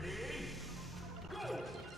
呀！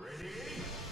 Ready?